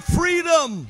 freedom.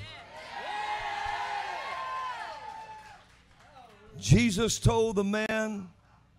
Jesus told the man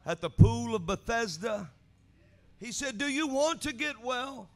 at the pool of Bethesda, He said, Do you want to get well?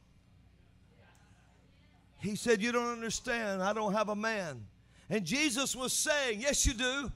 He said, You don't understand. I don't have a man. And Jesus was saying, Yes, you do.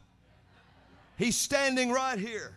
He's standing right here.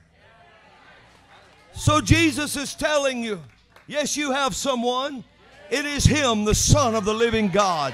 So Jesus is telling you, Yes, you have someone. It is Him, the Son of the living God.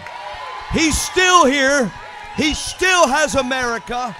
He's still here. He still has America.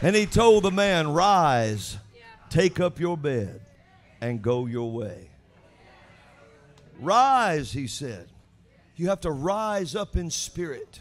And he told the man, Rise, take up your bed, and go your way. Rise, he said. You have to rise up in spirit.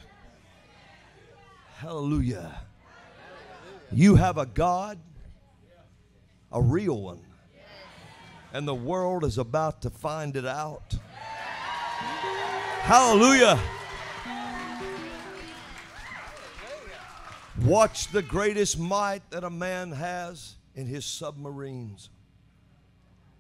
Hallelujah. You have a God, a real one, and the world is about to find it out. Hallelujah. Watch the greatest might that a man has in his submarines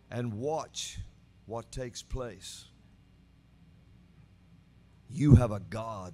and watch what takes place. You have a God,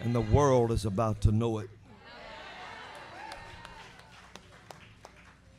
and the world is about to know it.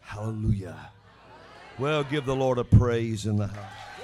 Hallelujah. Well, give the Lord a praise in the house.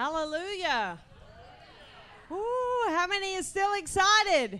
Hallelujah. Ooh, how many is still excited?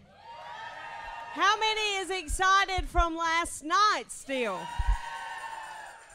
How many is excited from last night still?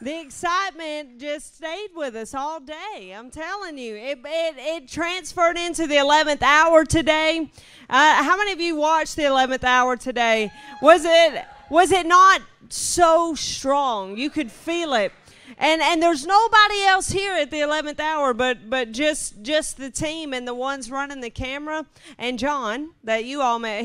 The excitement just stayed with us all day. I'm telling you, it, it, it transferred into the 11th hour today. Uh, how many of you watched the 11th hour today? Was it was it not so strong? You could feel it and and there's nobody else here at the 11th hour but but just just the team and the ones running the camera and John that you all met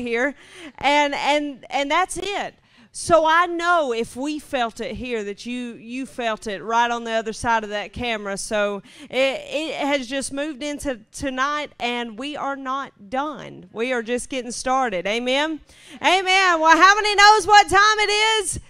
here and and and that's it so I know if we felt it here that you you felt it right on the other side of that camera. So it, it has just moved into tonight and we are not done. We are just getting started. Amen. Amen. Well, how many knows what time it is?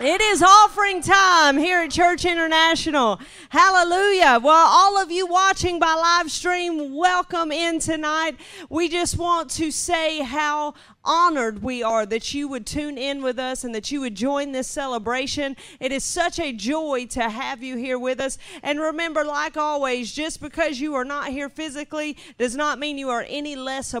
It is offering time here at Church International. Hallelujah. Well, all of you watching by live stream, welcome in tonight. We just want to say how honored we are that you would tune in with us and that you would join this celebration. It is such a joy to have you here with us. And remember, like always, just because you are not here physically does not mean you are any less a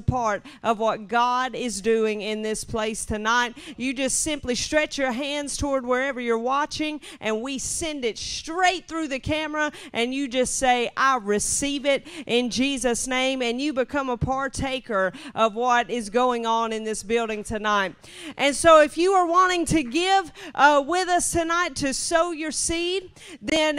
part of what God is doing in this place tonight. You just simply stretch your hands toward wherever you're watching, and we send it straight through the camera, and you just say, I receive it in Jesus' name, and you become a partaker of what is going on in this this building tonight. And so, if you are wanting to give uh, with us tonight to sow your seed, then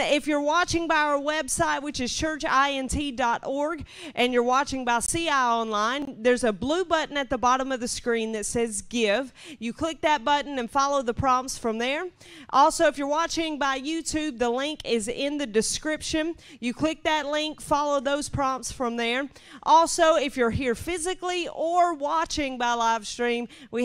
if you're watching by our website, which is churchint.org, and you're watching by CI Online, there's a blue button at the bottom of the screen that says Give. You click that button and follow the prompts from there. Also, if you're watching by YouTube, the link is in the description. You click that link, follow those prompts from there. Also, if you're here physically or watching by live live stream, we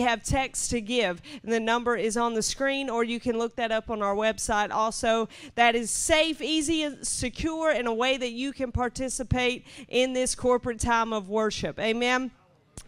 have text to give. And the number is on the screen, or you can look that up on our website also. That is safe, easy, and secure in a way that you can participate in this corporate time of worship. Amen.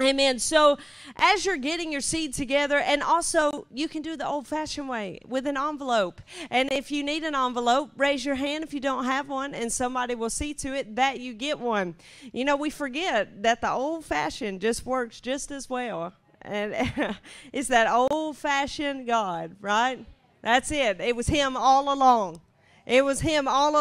Amen. So, as you're getting your seed together, and also you can do the old fashioned way with an envelope. And if you need an envelope, raise your hand if you don't have one, and somebody will see to it that you get one. You know, we forget that the old fashioned just works just as well and it's that old fashioned God, right? That's it. It was Him all along. It was Him all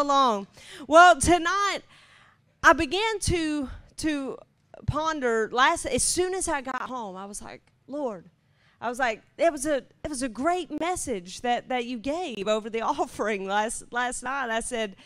along. Well, tonight I began to to ponder last as soon as I got home, I was like, Lord, I was like, it was a it was a great message that that you gave over the offering last last night. I said,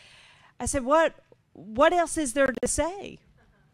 I said, what what else is there to say?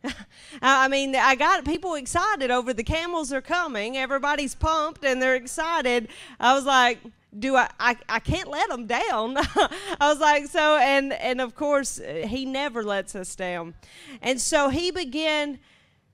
I mean, I got people excited over the camels are coming. Everybody's pumped and they're excited. I was like, do I, I I can't let them down. I was like, so and and of course he never lets us down. And so he began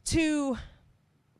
to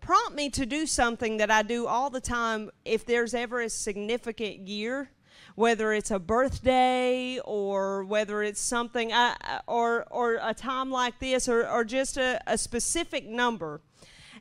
prompt me to do something that I do all the time if there's ever a significant year whether it's a birthday or whether it's something uh, or or a time like this or, or just a, a specific number.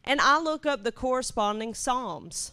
And i look up the corresponding psalms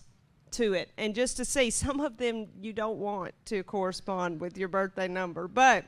to it and just to see some of them you don't want to correspond with your birthday number but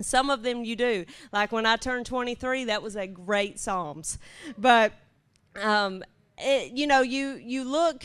some of them you do. Like when i turned 23 that was a great psalms. But um, it, you know you you look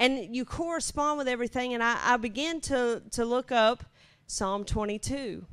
and you correspond with everything and i, I began to to look up psalm 22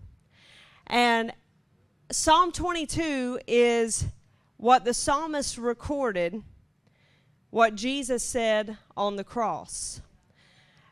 and psalm 22 is what the psalmist recorded what Jesus said on the cross.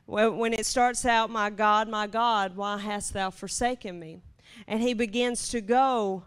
When it starts out, My God, my God, why hast thou forsaken me? And he begins to go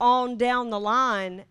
on down the line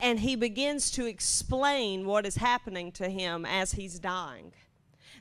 and he begins to explain what is happening to him as he's dying.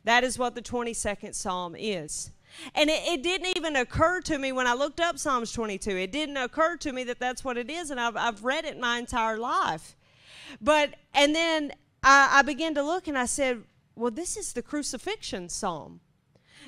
That is what the 22nd Psalm is. And it, it, didn't even occur to me when I looked up Psalms 22. It didn't occur to me that that's what it is, and I've, I've read it my entire life. But, and then I, I began to look and I said, well, this is the crucifixion psalm.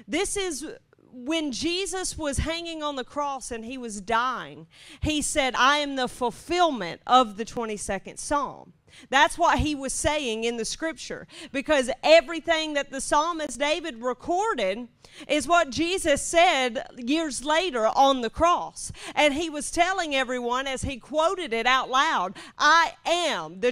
This is when Jesus was hanging on the cross and he was dying. He said, I am the fulfillment of the 22nd psalm. That's what he was saying in the scripture because everything that the psalmist David recorded is what Jesus said years later on the cross. And he was telling everyone as he quoted it out loud, I am the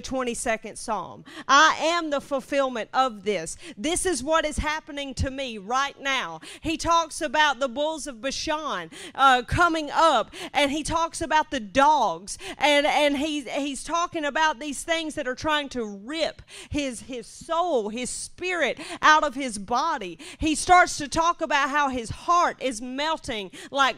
22nd psalm. I am the fulfillment of this. This is what is happening to me right now. He talks about the bulls of Bashan uh, coming up and he talks about the dogs and, and he, he's talking about these things things that are trying to rip his, his soul, his spirit out of his body. He starts to talk about how his heart is melting like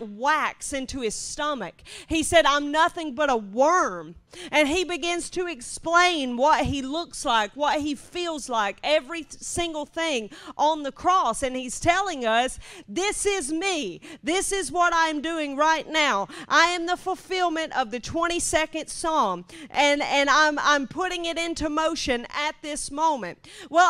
wax into his stomach. He said, I'm nothing but a worm. And he begins to explain what he looks like, what he feels like, every single thing on the cross. And he's telling us, This is me. This is what I'm doing right now. I am the fulfillment of the 22nd Psalm. And, and I'm, I'm putting it into motion at this moment. Well,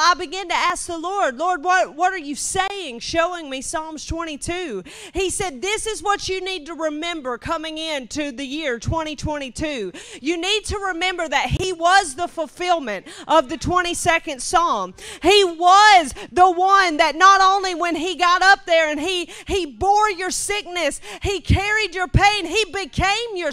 I begin to ask the Lord, Lord, what, what are you saying? Showing me Psalms 22. He said, This is what you need to remember coming into the year 2022. You you need to remember that he was the fulfillment of the 22nd Psalm. He was the one that not only when he got up there and he, he bore your sickness, he carried your pain, he became your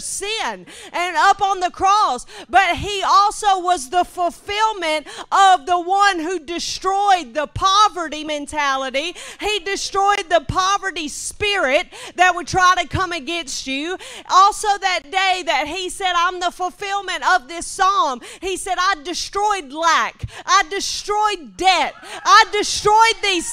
sin and up on the cross, but he also was the fulfillment of the one who destroyed the poverty mentality. He destroyed the poverty spirit that would try to come against you. Also, that day that he said, I'm the fulfillment of this psalm. He said, I destroyed lack, I destroyed debt, I destroyed these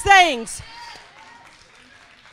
things.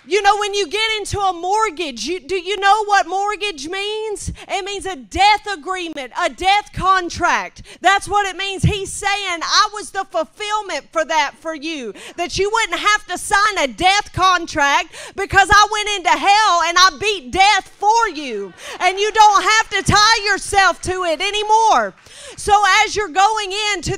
You know, when you get into a mortgage, you, do you know what mortgage means? It means a death agreement, a death contract. That's what it means. He's saying, I was the fulfillment for that for you. That you wouldn't have to sign a death contract because I went into hell and I beat death for you. And you don't have to tie yourself to it anymore. So as you're going into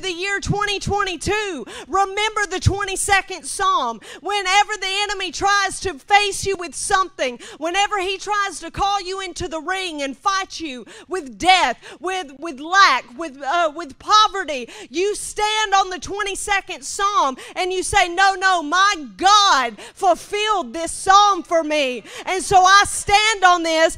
the year 2022, remember the 22nd Psalm. Whenever the enemy tries to face you with something, whenever he tries to call you into the ring and fight you with death, with, with lack, with, uh, with poverty, you stand on the 22nd Psalm and you say, No, no, my God fulfilled this psalm for me. And so I stand on this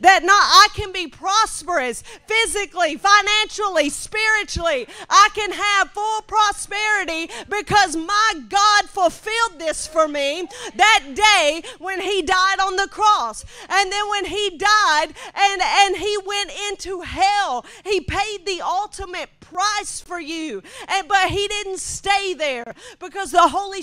that not I can be prosperous physically, financially, spiritually. I can have full prosperity because my God fulfilled this for me that day when he died on the cross. And then when he died and, and he went into hell, he paid the ultimate price for you. And but he didn't stay there because the Holy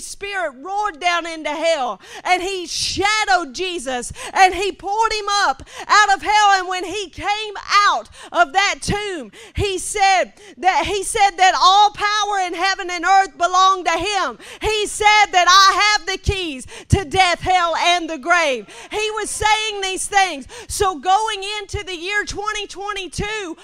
Spirit roared down into hell and he shadowed Jesus and he poured him up out of hell. And when he came out of that tomb, he said that he said that all power in heaven and earth belonged to him. He said that I have the keys to death, hell, and the grave. He was saying these things. So going into the year 2022,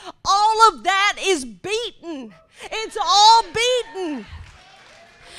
all of that is beaten. It's all beaten.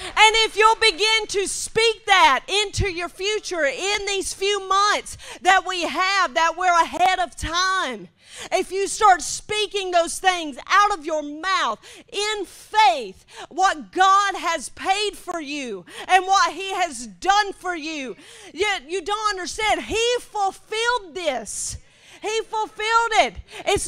And if you'll begin to speak that into your future in these few months that we have, that we're ahead of time, if you start speaking those things out of your mouth in faith, what God has paid for you and what He has done for you, yet you don't understand, He fulfilled this. He fulfilled it. It's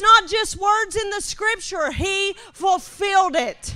not just words in the scripture, He fulfilled it.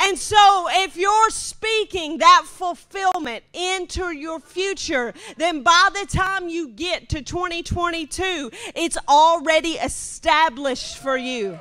And so, if you're speaking that fulfillment into your future, then by the time you get to 2022, it's already established for you.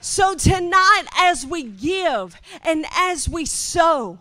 So, tonight, as we give and as we sow,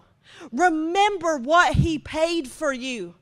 remember what He paid for you.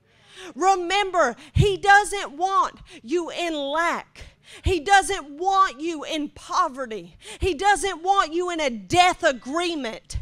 Remember, He doesn't want you in lack. He doesn't want you in poverty. He doesn't want you in a death agreement.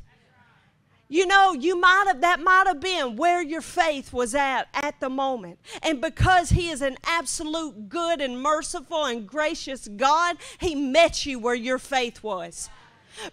You know, you might have that might have been where your faith was at at the moment. And because he is an absolute good and merciful and gracious God, he met you where your faith was.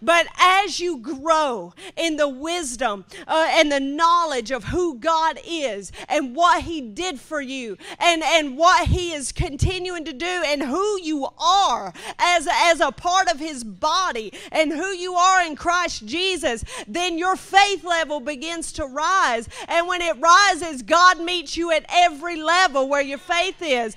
But as you grow in the wisdom uh, and the knowledge of who God is and what He did for you and, and what He is continuing to do and who you are as, as a part of His body and who you are in Christ Jesus, then your faith level begins to rise. And when it rises, God meets you at every level where your faith is.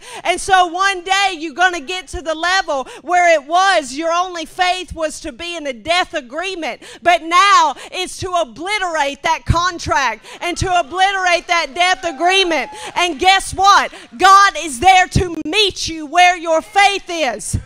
And so one day you're going to get to the level where it was your only faith was to be in a death agreement. But now it's to obliterate that contract and to obliterate that death agreement. And guess what? God is there to meet you where your faith is.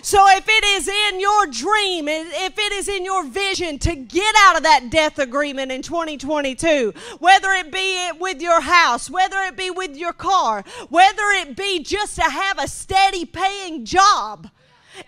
So if it is in your dream, if it is in your vision to get out of that death agreement in 2022, whether it be with your house, whether it be with your car, whether it be just to have a steady paying job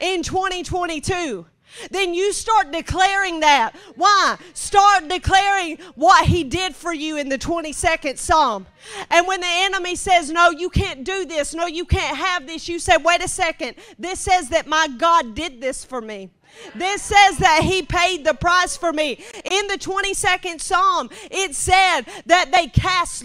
in 2022, then you start declaring that. Why? Start declaring what he did for you in the 22nd Psalm. And when the enemy says, No, you can't do this, no, you can't have this, you say, Wait a second. This says that my God did this for me. This says that he paid the price for me. In the 22nd Psalm, it said that they cast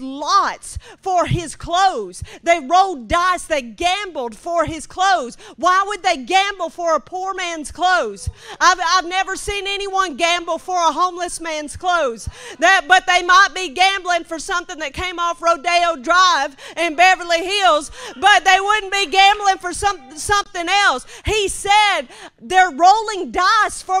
lots for his clothes. They rolled dice, they gambled for his clothes. Why would they gamble for a poor man's clothes? I've, I've never seen anyone gamble for a homeless man's clothes. That, but they might be gambling for something that came off Rodeo Drive in Beverly Hills, but they wouldn't be gambling for some, something else. He said they're rolling dice for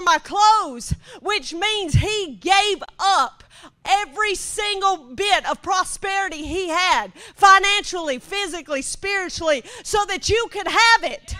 my clothes, which means he gave up every single bit of prosperity he had financially, physically, spiritually, so that you could have it.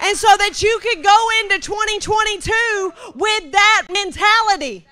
And so that you could go into 2022 with that mentality,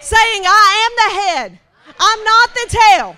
saying, I am the head, I'm not the tail,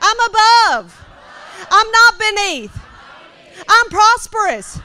I'm above, I'm not beneath, I'm prosperous.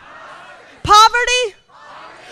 Poverty,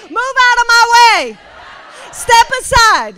move out of my way. Step aside.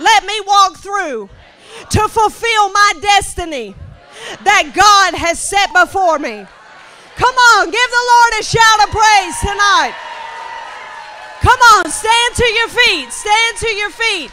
Let me walk through to fulfill my destiny that God has set before me. Come on, give the Lord a shout of praise tonight. Come on, stand to your feet. Stand to your feet.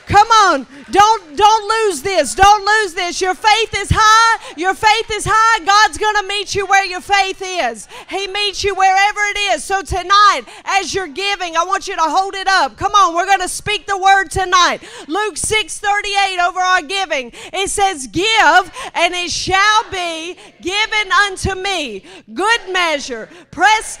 Come on. Don't don't lose this. Don't lose this. Your faith is high. Your faith is high. God's going to meet you where your faith is. He meets you wherever it is. So tonight, as you're giving, I want you to hold it up. Come on, we're going to speak the word tonight. Luke 6:38 over our giving. It says, "Give, and it shall be given unto me. Good measure, pressed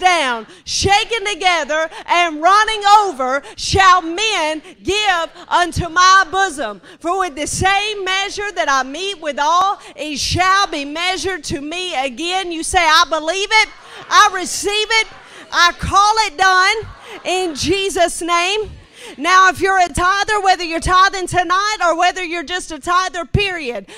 down, shaken together, and running over, shall men give unto my bosom. For with the same measure that I meet with all, it shall be measured to me again. You say, I believe it, I receive it, I call it done in Jesus' name. Now, if you're a tither, whether you're tithing tonight or whether you're just a tither, period,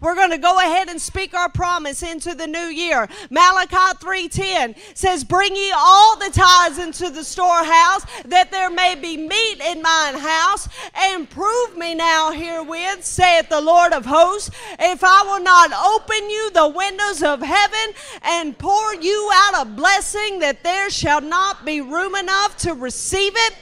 we're going to go ahead and speak our promise into the new year. Malachi 3:10 says, "Bring ye all the tithes into the storehouse, that there may be meat in mine house, and prove me now herewith, saith the Lord of hosts, if I will not open you the windows of heaven and pour you out a blessing that there shall not be room enough to receive it,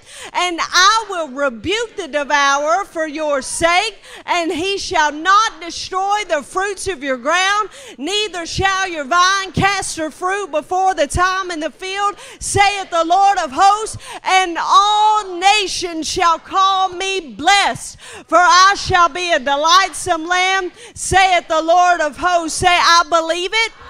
and I will rebuke the devourer for your sake, and he shall not destroy the fruits of your ground, neither shall your vine cast her fruit before the time in the field, saith the Lord of hosts, and all nations shall call me blessed, for I shall be a delightsome lamb, saith the Lord of hosts. Say, I believe it,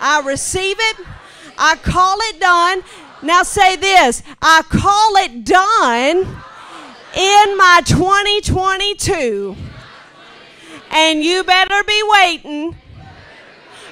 I receive it, I call it done. Now say this I call it done in my 2022. And you better be waiting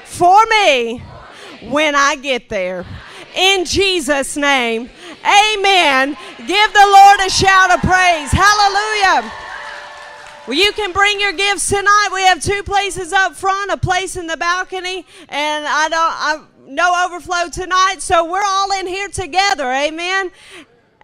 for me when I get there. In Jesus' name. Amen. Give the Lord a shout of praise. Hallelujah. Well, you can bring your gifts tonight. We have two places up front, a place in the balcony, and I don't, I, no overflow tonight. So we're all in here together. Amen.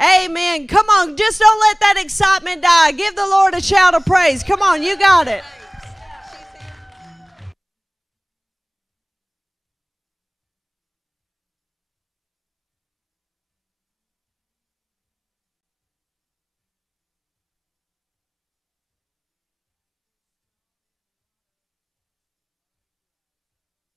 Amen. Come on, just don't let that excitement die. Give the Lord a shout of praise. Come on, you got it.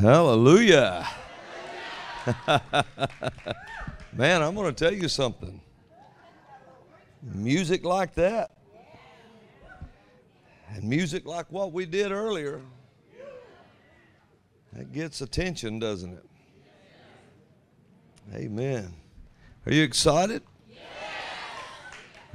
Hallelujah. Man, I'm going to tell you something. Music like that, and music like what we did earlier, that gets attention, doesn't it? Amen. Are you excited?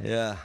Yeah.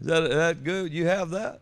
Is that, that good? You have that?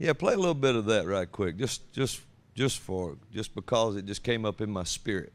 Yeah, play a little bit of that right quick. Just just just for just because it just came up in my spirit.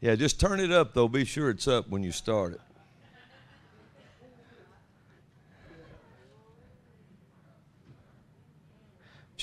Yeah, just turn it up though. Be sure it's up when you start it.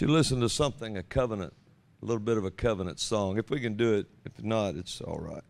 you listen to something, a covenant, a little bit of a covenant song. If we can do it, if not, it's all right.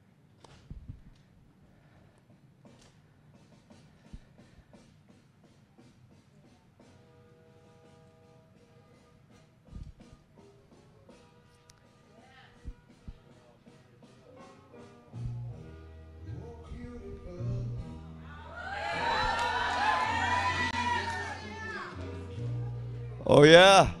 Oh, yeah.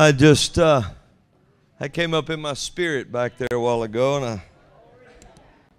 I just, uh, that came up in my spirit back there a while ago, and I,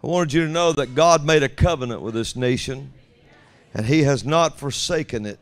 I wanted you to know that God made a covenant with this nation, and He has not forsaken it.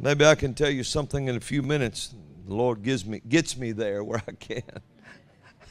Maybe I can tell you something in a few minutes. The Lord gives me, gets me there where I can.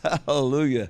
Hallelujah.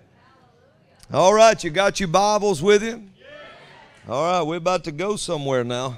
All right, you got your Bibles with you? All right, we're about to go somewhere now.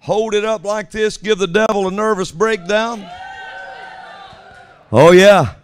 Hold it up like this, give the devil a nervous breakdown. Oh, yeah.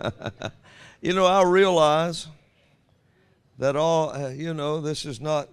you know, I realize that all, uh, you know, this is not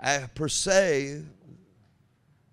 uh, per se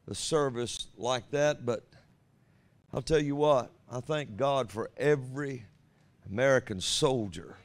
a service like that, but I'll tell you what, I thank God for every American soldier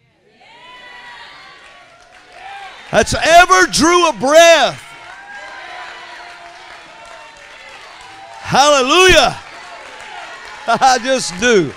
that's ever drew a breath. Hallelujah. I just do.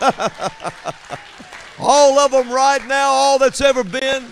all of them right now, all that's ever been,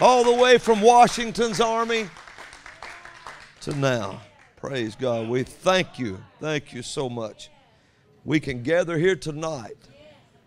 all the way from Washington's army to now. Praise God. We thank you. Thank you so much. We can gather here tonight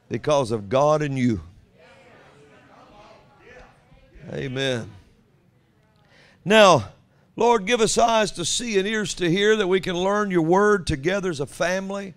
because of God and you. Amen. Now, Lord, give us eyes to see and ears to hear that we can learn your word together as a family.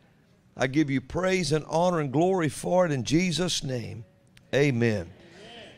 I give you praise and honor and glory for it in Jesus' name. Amen.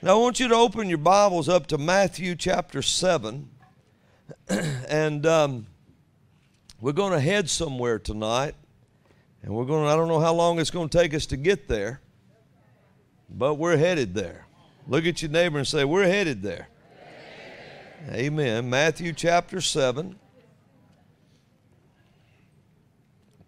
Now, I want you to open your Bibles up to Matthew chapter 7. and um, we're going to head somewhere tonight. And we're going to, I don't know how long it's going to take us to get there, but we're headed there. Look at your neighbor and say, We're headed there. Amen. Amen. Matthew chapter 7.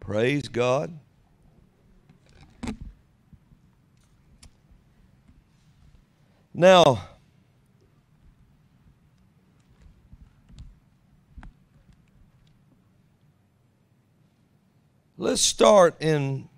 Praise God. Now, let's start in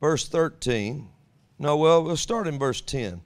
verse 13. No, well, we'll start in verse 10.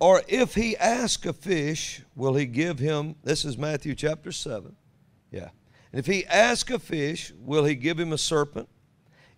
Or if he ask a fish, will he give him? This is Matthew chapter 7. Yeah. And if he ask a fish, will he give him a serpent?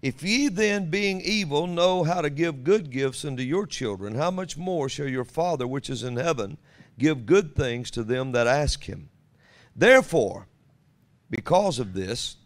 If ye then, being evil, know how to give good gifts unto your children, how much more shall your Father which is in heaven give good things to them that ask him? Therefore, because of this,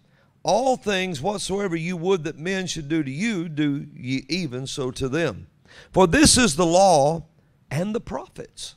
all things whatsoever you would that men should do to you, do ye even so to them. For this is the law and the prophets.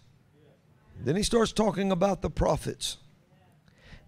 Then he starts talking about the prophets.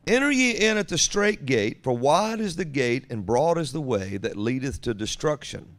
Enter ye in at the straight gate, for wide is the gate and broad is the way that leadeth to destruction.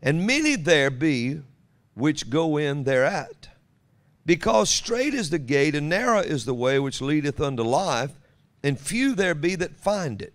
And many there be which go in thereat. Because straight is the gate and narrow is the way which leadeth unto life, and few there be that find it.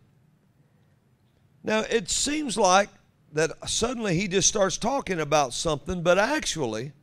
Now, it seems like that suddenly he just starts talking about something, but actually,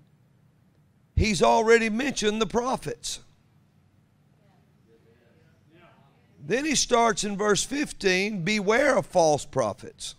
he's already mentioned the prophets. Then he starts in verse 15 Beware of false prophets,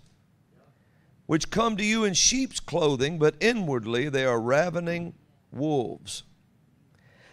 which come to you in sheep's clothing, but inwardly they are ravening wolves.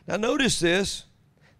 Now, notice this.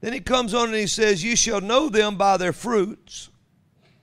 Then he comes on and he says, You shall know them by their fruits.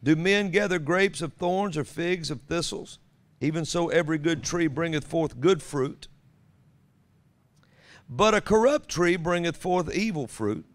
Do men gather grapes of thorns or figs of thistles? Even so, every good tree bringeth forth good fruit. But a corrupt tree bringeth forth evil fruit.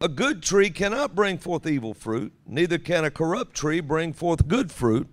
A good tree cannot bring forth evil fruit, neither can a corrupt tree bring forth good fruit.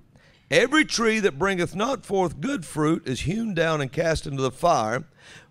Every tree that bringeth not forth good fruit is hewn down and cast into the fire.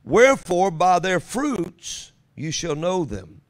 Wherefore, by their fruits you shall know them.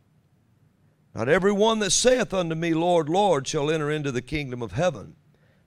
Not every one that saith unto me, Lord, Lord, shall enter into the kingdom of heaven,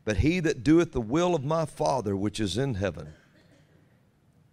but he that doeth the will of my Father which is in heaven.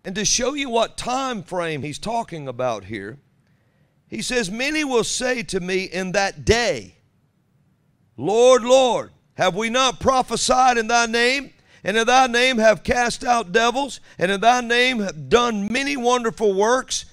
And to show you what time frame he's talking about here, he says, Many will say to me in that day, Lord, Lord, have we not prophesied in thy name? And in thy name have cast out devils, and in thy name have done many wonderful works.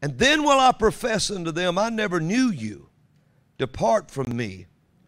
And then will I profess unto them, I never knew you. Depart from me,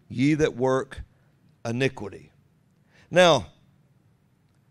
ye that work iniquity. Now,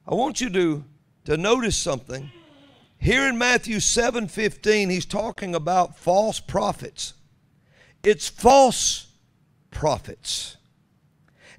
I want you to, to notice something. Here in Matthew 7 15, he's talking about false prophets. It's false prophets.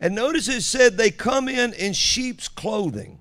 And notice it said they come in in sheep's clothing,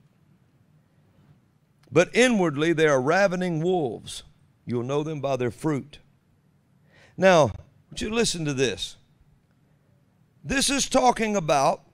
but inwardly they are ravening wolves. You'll know them by their fruit. Now, would you listen to this? This is talking about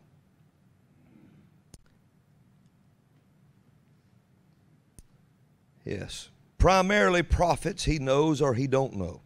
Yes. Primarily prophets he knows or he don't know.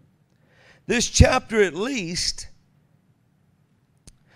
This chapter at least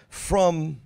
from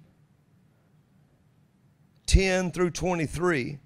10 through 23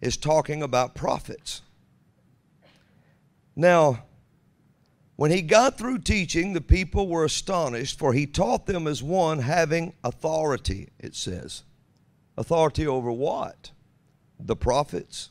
is talking about prophets. Now, when he got through teaching, the people were astonished, for he taught them as one having authority, it says. Authority over what? The prophets.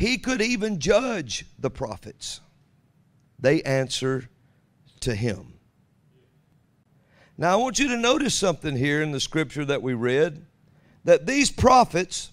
He could even judge the prophets. They answer to him. Now, I want you to notice something here in the scripture that we read that these prophets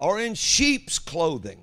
are in sheep's clothing,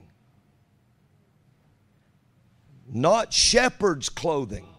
not shepherd's clothing.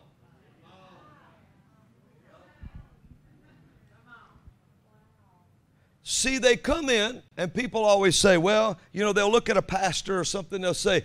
See, they come in, and people always say, well, you know, they'll look at a pastor or something, they'll say,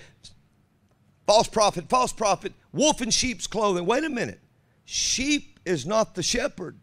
false prophet, false prophet, wolf in sheep's clothing. Wait a minute. Sheep is not the shepherd.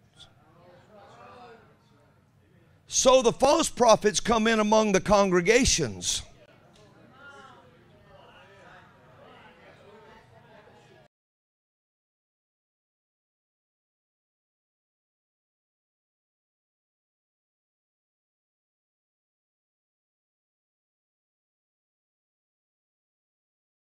So the false prophets come in among the congregations.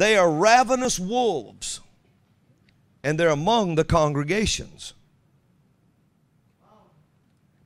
They are ravenous wolves, and they're among the congregations.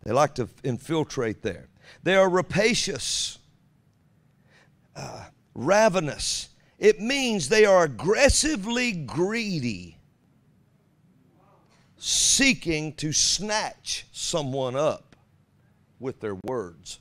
They like to infiltrate there. They are rapacious, uh, ravenous. It means they are aggressively greedy, seeking to snatch someone up with their words.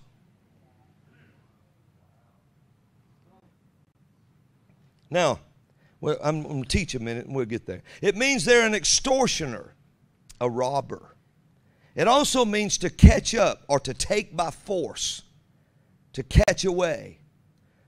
Now, well, I'm going to teach a minute and we'll get there. It means they're an extortioner, a robber. It also means to catch up or to take by force, to catch away,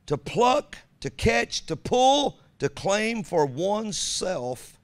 to pluck, to catch, to pull, to claim for oneself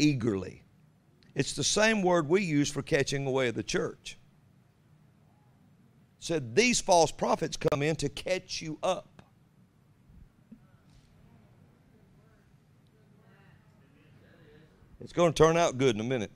eagerly. It's the same word we use for catching away the church. It said these false prophets come in to catch you up. It's going to turn out good in a minute.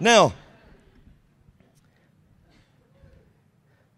Now,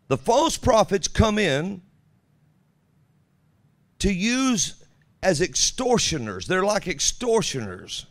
the false prophets come in to use as extortioners. They're like extortioners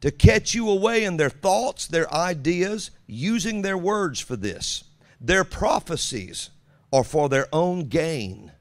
to catch you away in their thoughts, their ideas, using their words for this. Their prophecies are for their own gain.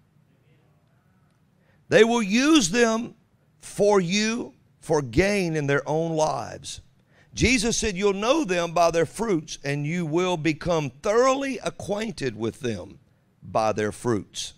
They will use them for you for gain in their own lives. Jesus said, You'll know them by their fruits, and you will become thoroughly acquainted with them by their fruits.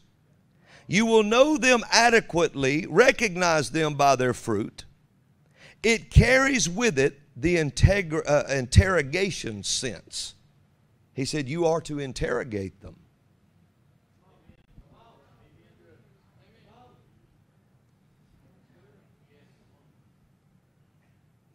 You will know them adequately, recognize them by their fruit. It carries with it the uh, interrogation sense. He said, You are to interrogate them.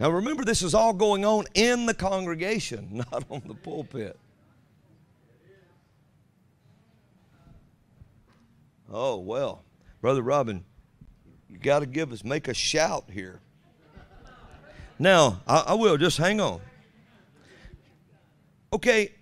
Now remember, this is all going on in the congregation, not on the pulpit. Oh, well, Brother Robin, you got to give us, make a shout here. Now, I, I will, just hang on. Okay,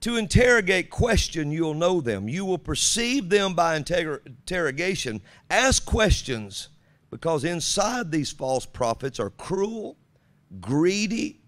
to interrogate, question, you'll know them. You will perceive them by inter- interrogation. Ask questions because inside these false prophets are cruel, greedy,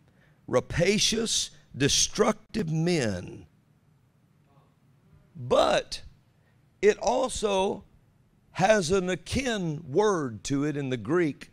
rapacious, destructive men. But it also has an akin word to it in the Greek,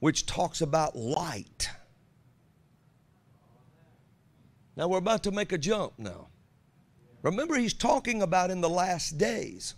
which talks about light. Now we're about to make a jump now. Remember, he's talking about in the last days.